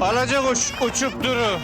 Alaca kuş uçup duru.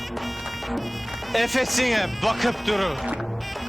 Efesine bakıp duru.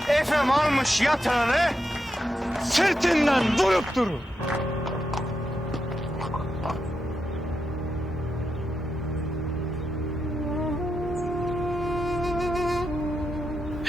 Efem almış yatağını sırtından vurup duru.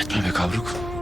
Etme be kavruk.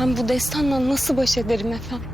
Ben bu destanla nasıl baş ederim efendim?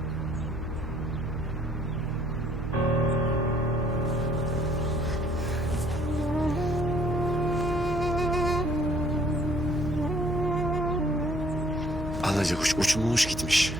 Alaca kuş uçmuş gitmiş.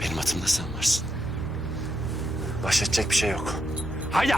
Benim atımda sen varsın. Baş edecek bir şey yok. Haydi.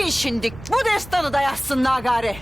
Hadi şimdi bu destanı da yazsınlar gari.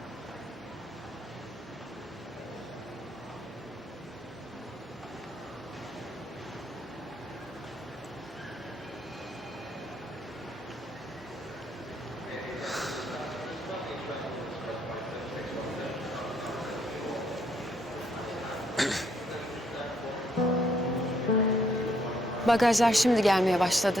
Bagajlar şimdi gelmeye başladı.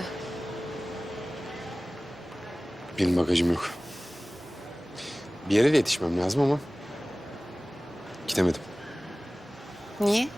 Benim bagajım yok. Bir yere de yetişmem lazım ama gidemedim. Niye?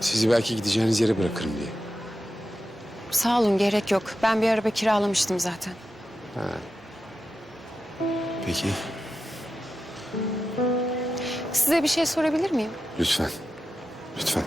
Sizi belki gideceğiniz yere bırakırım diye. Sağ olun gerek yok. Ben bir araba kiralamıştım zaten. Peki, Size bir şey sorabilir miyim? lütfen. Lütfen.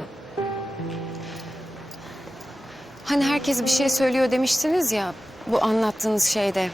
Hani herkes bir şey söylüyor demiştiniz ya bu anlattığınız şeyde,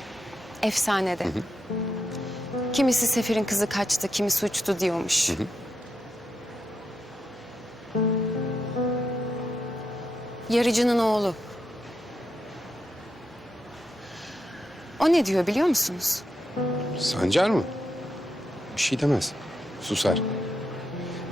efsanede. Kimisi Sefir'in kızı kaçtı, kimisi uçtu diyormuş. Yarıcının oğlu. O ne diyor biliyor musunuz? Sancar mı? Bir şey demez. Susar.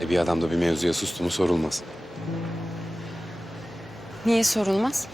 E bir adam da bir mevzuya sustu mu sorulmaz. Niye sorulmaz?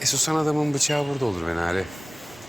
E susan adamın bıçağı burada olur Venare.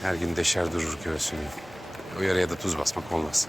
Her gün deşer durur göğsünü. O yaraya da tuz basmak olmaz.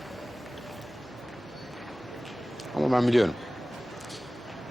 Ama ben biliyorum.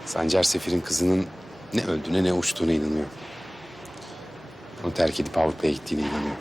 Sancar Sefir'in kızının ne öldüğüne ne uçtuğuna inanıyor. Onu terk edip Avrupa'ya gittiğine inanıyor.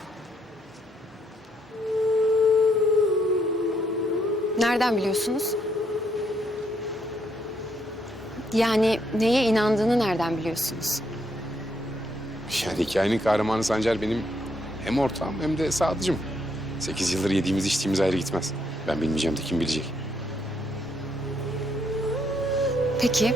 Nereden biliyorsunuz? Yani neye inandığını nereden biliyorsunuz? Yani hikayenin kahramanı Sancar benim hem ortağım hem de sadıcım. Sekiz yıldır yediğimiz içtiğimiz ayrı gitmez. Ben bilmeyeceğim de kim bilecek? Peki,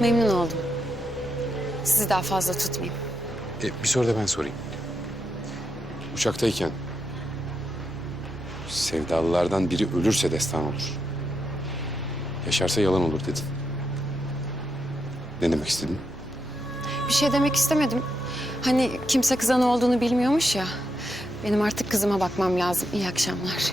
memnun oldum. Sizi daha fazla tutmayayım. E, bir soru da ben sorayım. Uçaktayken sevdalılardan biri ölürse destan olur. Yaşarsa yalan olur dedin. Ne demek istedin? Bir şey demek istemedim. Hani kimse kıza ne olduğunu bilmiyormuş ya. Benim artık kızıma bakmam lazım. İyi akşamlar.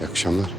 İyi akşamlar.